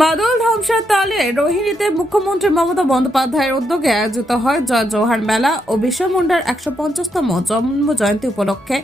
মাদল ধ্বংসের তালে রোহিণীতে মুখ্যমন্ত্রী মমতা বন্দ্যোপাধ্যায়ের উদ্যোগে আয়োজিত হয় জয় জোহার মেলা ও বিরসা মুন্ডার একশো পঞ্চাশতম জন্ম জয়ন্তী উপলক্ষে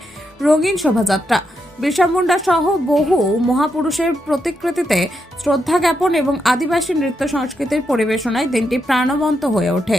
রঙিন শোভাযাত্রা। বিরসা মুন্ডা সহ বহু মহাপুরুষের প্রতিকৃতিতে শ্রদ্ধা জ্ঞাপন এবং আদিবাসী নৃত্য সংস্কৃতির পরিবেশনায় দিনটি প্রাণবন্ত হয়ে ওঠে।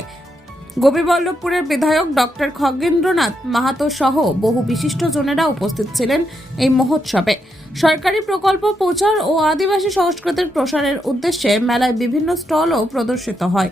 গোপীবল্লভপুরের বিধায়ক ডক্টর খগেন্দ্রনাথ মাহাতো সহ বহু বিশিষ্টজনেরা উপস্থিত ছিলেন এই মহোৎসবে। সরকারি প্রকল্প প্রচার ও আদিবাসী সংস্কৃতির প্রসারের উদ্দেশ্যে মেলায় বিভিন্ন স্টলও প্রদর্শিত হয়।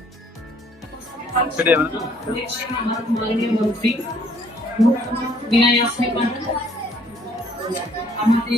আমাদের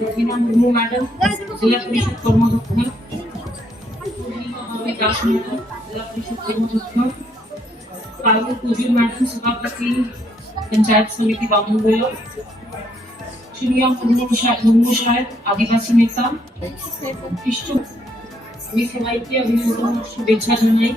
लक्ष्मीना मुर्मू मैडम जिला परिषद कर्मदक्ष विकास मैडम जिला परिषद कर्मदक्ष पालू कुजूर मैडम सभापति पंचायत समिति बामनगोला श्रीया मुर्मू शायद आदिवासी नेता इष्टु मैं सबाई के अभिनंदन और शुभेच्छा जानाई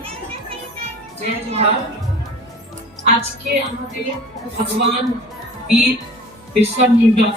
जय जोहार आज के हमारे भगवान वीर बिरसा मुंडा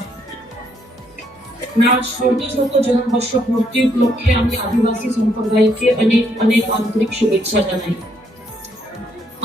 বিরসা মুন্ডা শত জন্মবর্ষ পূর্তি উপলক্ষে আমি আদিবাসী সম্প্রদায়কে অনেক অনেক আন্তরিক শুভেচ্ছা জানাই।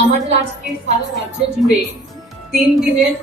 আমাদের আজকে সারা রাজ্য জুড়ে তিন দিনের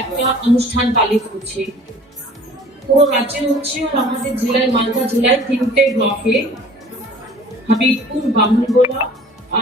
একটা অনুষ্ঠান পালিত হচ্ছে। পুরো রাজ্যে হচ্ছে আর আমাদের জেলায়, মালদা জেলায় তিনটে ব্লকে হাবিবপুর, বামুনগোলা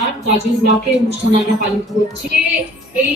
আর গাজল ব্লকে অনুষ্ঠান আমরা পালিত করছি। এই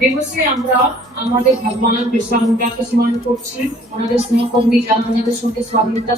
দিবসে আমরা আমাদের ভগবান স্মরণ করছি। ওনাদের স্নেহকর্মী ওনাদের সঙ্গে স্বাধীনতা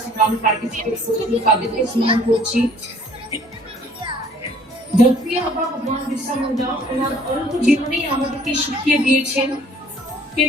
তাদেরকে স্মরণ করছি।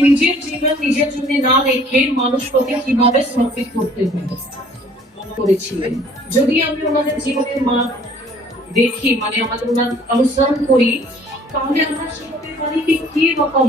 নিজের জীবন নিজের জন্য না রেখে মানুষ প্রতি কীভাবে সমর্পিত করতে হবে। করেছিলেন। যদি আমি ওনাদের জীবনের মান দেখি মানে আমাদের ওনার অনুসরণ করি তাহলে আমরা শিখতে পারি কি কি রকম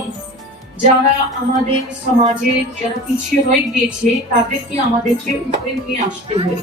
যারা আমাদের সমাজে যারা পিছিয়ে রয়ে গিয়েছে, তাদেরকে আমাদেরকে উপরে নিয়ে আসতে হবে।